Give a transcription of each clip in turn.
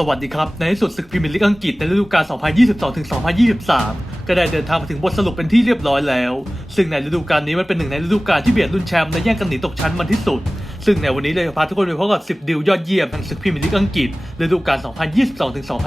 สวัสดีครับ ในที่สุดศึกพรีเมียร์ลีกอังกฤษในฤดูกาล 2022-2023 ก็ได้เดินทางมาถึงบทสรุปเป็นที่เรียบร้อยแล้ว ซึ่งในฤดูกาลนี้มันเป็นหนึ่งในฤดูกาลที่เบียดรุ่นแชมป์และแย่งกันหนีตกชั้นมันที่สุด ซึ่งในวันนี้เลยจะพาทุกคนไปพบกับ 10 ดิวยอดเยี่ยมแห่งศึกพรีเมียร์ลีกอังกฤษฤดูกาล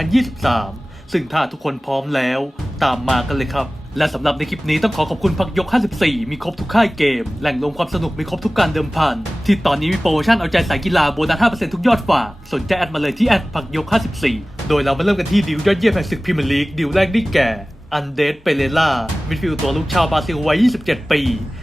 2022-2023 ซึ่งถ้าทุกคนพร้อมแล้ว ตามมากันเลยครับ และสำหรับในคลิปนี้ต้องขอขอบคุณพักยก 54 มีครบทุกค่ายเกม แหล่งรวมความสนุกมีครบทุกการเดิมพัน ที่ตอนนี้มีโปรโมชั่นเอาใจสายกีฬาโบนัส 5%ทุกยอดฝาก สนใจแอดมาเลยที่แอดพักยก 54 โดยเรามาเริ่มกันที่ดิวยอดเยี่ยมแห่งศึกพรีเมียร์ลีกดิวแรกได้แก่อันเดสเปเรล่ามิดฟิลด์ตัวลูกชาวบราซิลวัย 27 ปี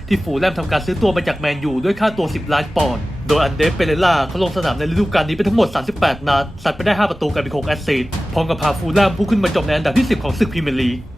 ที่ฟูลแลมทำการซื้อตัวมาจากแมนยูด้วยค่าตัว 10 ล้านปอนด์ โดยอันเดสเปเรล่าเขาลงสนามในฤดูกาลนี้ไปทั้งหมด 38 นัด สัดไปได้ 5 ประตูกับอี6แอสซิสต์พร้อมกับพาฟูลแลมพุ่งขึ้นมาจบในอันดับที่ 10 ของศึกพรีเมียร์ลีก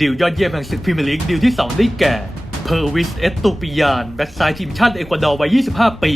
ดิวยอดเยี่ยมแห่งศึกพรีเมียร์ลีกดิวที่ 2 ได้แก่ เพอร์วิส เอสตูปิยาน แบ็กซ้ายทีมชาติเอกวาดอร์วัย 25 ปี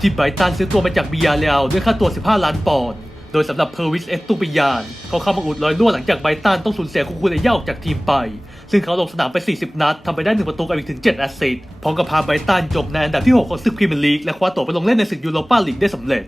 ที่ไบรตันซื้อตัวมาจากบิยาเรอัลด้วยค่าตัว 15 ล้านปอนด์ โดยสำหรับเพอร์วิส เอสตูปิยาน เขาเข้ามาอุดรอยรั่วหลังจากไบรตันต้องสูญเสียคูคูเรย่าออกจากทีมไป ซึ่งเขาลงสนามไป 40 นัดทำไปได้ 1 ประตูกับอีกถึง 7 แอสซิสต์พร้อมกับพาไบรตันจบในอันดับที่ 6 ของศึกพรีเมียร์ลีกและคว้าตั๋วไปลงเล่นในศึกยูโรปาลีกได้สำเร็จ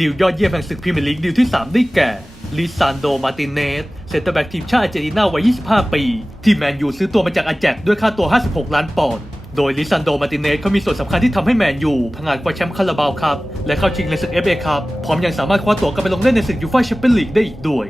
ดิวยอดเยี่ยมแห่งศึกพรีเมียร์ลีกดิวที่ 3 ได้แก่ ลิซานโด มาติเนสเซนเตอร์แบ็กทีมชาติอาร์เจนตินาวัย 25 ปี ที่แมนยูซื้อตัวมาจากอาแจกด้วยค่าตัว 56 ล้านปอนด์โดยลิซานโด มาติเนสเขามีส่วนสำคัญที่ทำให้แมนยูพังงานคว้าแชมป์คาราบาวครับ และเข้าชิงในศึกเอฟเอครับ พร้อมยังสามารถคว้าตั๋วกลับไปลงเล่นในศึกยูฟ่าแชมเปี้ยนลีกได้อีกด้วย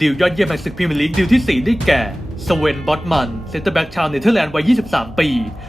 ดิวยอดเยี่ยมแห่งศึกพรีเมียร์ลีกดิวที่ 4 ได้แก่ สเวนบอตมันเซนเตอร์แบ็กชาวเนเธอร์แลนด์วัย 23 ปี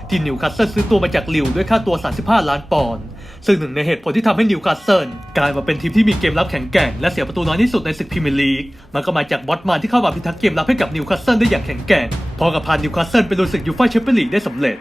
ที่นิวคาสเซิลซื้อตัวมาจากลิวด้วยค่าตัว 35 ล้านปอนด์ซึ่งหนึ่งในเหตุผลที่ทำให้นิวคาสเซิลกลายมาเป็นทีมที่มีเกมรับแข็งแกร่งและเสียประตูน้อยที่สุดในศึกพรีเมียร์ลีก มันก็มาจากบอตมันที่เข้ามาพิทักษ์เกมรับให้กับนิวคาสเซิลได้อย่างแข็งแกร่งพอกับพานิวคาสเซิลไปลุยศึกยูฟ่าแชมเปี้ยนลีกได้สำเร็จ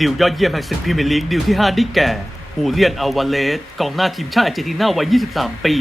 ดิวยอดเยี่ยมแห่งศึกพรีเมียร์ลีกดิวที่5ได้แก่ฮูเลียนอัลวาเลสกองหน้าทีมชาติอาร์เจนตินาวัย 23 ปี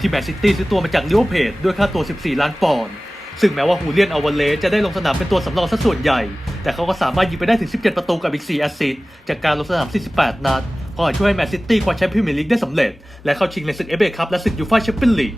ที่แมนซิตี้ซื้อตัวมาจากลิเวอร์เพจด้วยค่าตัว 14 ล้านปอนด์ ซึ่งแม้ว่าฮูเลียนอัลวาเลสจะได้ลงสนามเป็นตัวสำรองซะส่วนใหญ่ แต่เขาก็สามารถยิงไปได้ถึง 17 ประตูกับอีก 4 แอสซิสต์จากการลงสนาม 48 นัดพอช่วยให้แมนซิตี้คว้าแชมป์พรีเมียร์ลีกได้สำเร็จ และเข้าชิงในศึกเอฟเอคัพและศึกยูฟ่าแชมเปี้ยนลีก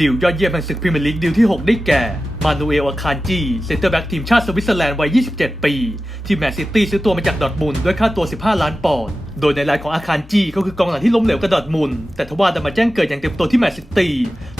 ดิวยอดเยี่ยมแห่งศึกพรีเมียร์ลีกดิวที่ 6 ได้แก่ มานูเอลอาคานจีเซนเตอร์แบ็กทีมชาติสวิตเซอร์แลนด์วัย 27 ปี ที่แมนซิตี้ซื้อตัวมาจากดอร์ทมุนด้วยค่าตัว 15 ล้านปอนด์ โดยในรายของอาคารจีก็คือกองหลังที่ล้มเหลวกับดอร์ทมุน แต่ทว่าดันมาแจ้งเกิดอย่างเต็มตัวที่แมนซิตี้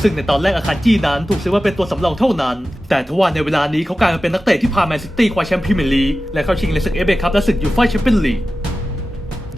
ซึ่งในตอนแรกอาคารจีนั้นถูกซื้อมาเป็นตัวสำรองเท่านั้น แต่ทว่าในเวลานี้เขากลายมาเป็นนักเตะที่พาแมนซิตี้คว้าแชมป์พรีเมียร์ลีกและเข้าชิงในศึกเอฟเอคัพและศึกยูฟ่าแชมเปี้ยนลีก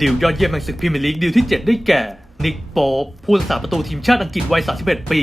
ดิวยอดเยี่ยมแห่งศึกพรีเมียร์ลีกดิวที่ 7 ได้แก่นิกโป๊ปผู้รักษาประตูทีมชาติอังกฤษวัย 31 ปี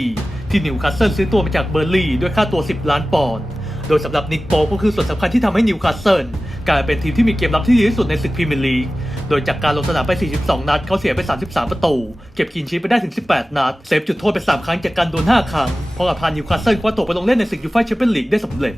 ที่นิวคาสเซิลซื้อตัวมาจากเบอร์ลี่ด้วยค่าตัว 10 ล้านปอนด์โดยสำหรับนิกโป๊ปก็คือส่วนสำคัญที่ทำให้นิวคาสเซิล กลายเป็นทีมที่มีเกมรับที่ดีที่สุดในศึกพรีเมียร์ลีก โดยจากการลงสนามไป 42 นัด เขาเสียไป 33 ประตู เก็บคลีนชีทไปได้ถึง 18 นัด เซฟจุดโทษไป 3 ครั้งจากการโดน 5 ครั้ง เพราะกับพานิวคาสเซิลคว้าตัวไปลงเล่นในศึกยูฟ่าแชมเปี้ยนลีกได้สำเร็จ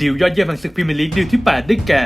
ดิวยอดเยี่ยมแห่งศึกพรีเมียร์ลีกดิวที่ 8 ได้แก่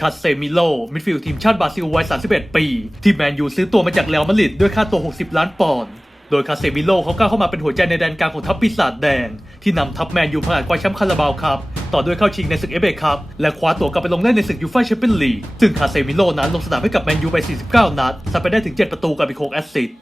คาเซมิโล มิดฟิลด์ทีมชาติบราซิลวัย 31 ปี ที่แมนยูซื้อตัวมาจากเรอัลมาดริดด้วยค่าตัว 60 ล้านปอนด์โดยคาเซมิโลเขาก้าวเข้ามาเป็นหัวใจในแดนกลางของทัพปีศาจแดง ที่นำทัพแมนยูผ่านคว้าแชมป์คาราบาวครับ ต่อด้วยเข้าชิงในศึกเอฟเอคัพและคว้าตั๋วกลับไปลงเล่นในศึกยูฟ่าแชมเปี้ยนลีกซึ่งคาเซมิโลนั้นลงสนามให้กับแมนยูไป 49 นัดซัดไปได้ถึง 7 ประตูกับอีก6แอสซิสต์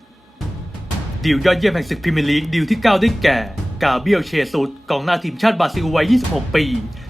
ดิวยอดเยี่ยมแห่งศึกพรีเมียร์ลีกดิวที่ 9 ได้แก่กาเบียลเชซุสกองหน้าทีมชาติบราซิลวัย 26 ปี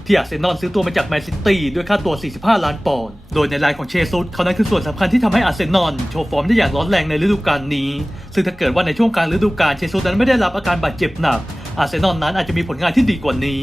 ที่อาร์เซนอลซื้อตัวมาจากแมนซิตี้ด้วยค่าตัว 45 ล้านปอนด์ โดยในรายของเชซุสเขานั้นคือส่วนสำคัญที่ทำให้อาร์เซนอลโชว์ฟอร์มได้อย่างร้อนแรงในฤดูกาลนี้ ซึ่งถ้าเกิดว่าในช่วงกลางฤดูกาลเชซุสนั้นไม่ได้รับอาการบาดเจ็บหนัก อาร์เซนอลนั้นอาจจะมีผลงานที่ดีกว่านี้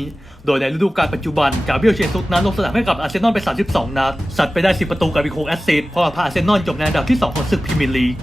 โดยในฤดูกาลปัจจุบันกาเบียลเชซุสนั้นลงสนามให้กับอาร์เซนอลไป 32 นัด สัดไปได้ 10 ประตูกับอีก6แอสซิสต์เพราะว่าพาอาร์เซนอลจบในอันดับที่สองของศึกพรีเมียร์ลีก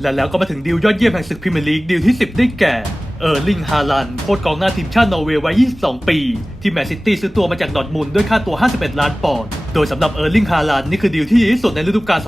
และแล้วก็มาถึงดีลยอดเยี่ยมแห่งศึกพรีเมียร์ลีกดีลที่ 10 ได้แก่เออร์ลิง ฮาลัน โค้ชกองหน้าทีมชาตินอร์เวย์วัย 22 ปี ที่แมนซิตี้ซื้อตัวมาจากดอทมุนด้วยค่าตัว 51 ล้านปอนด์ โดยสำหรับเออร์ลิงฮาลันนี่คือดีลที่ดีที่สุดในฤดูกาล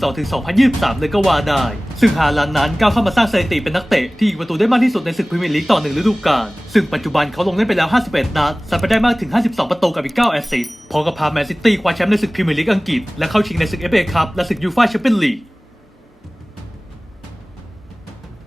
2022-2023 เลยก็ว่าได้ ซึ่งฮาลันนั้นก้าวเข้ามาสร้างสถิติเป็นนักเตะที่ยิงประตูได้มากที่สุดในศึกพรีเมียร์ลีกต่อหนึ่งฤดูกาล ซึ่งปัจจุบันเขาลงเล่นไปแล้ว 51 นัดสัดไปได้มากถึง 52 ประตูกับอีก 9 แอสซิสต์พร้อมกับพาแมนซิตี้คว้าแชมป์ในศึกพรีเมียร์ลีกอังกฤษและเข้าชิงในศึกเอฟเอคัพและศึกยูฟ่าแชมเปี้ยนลีก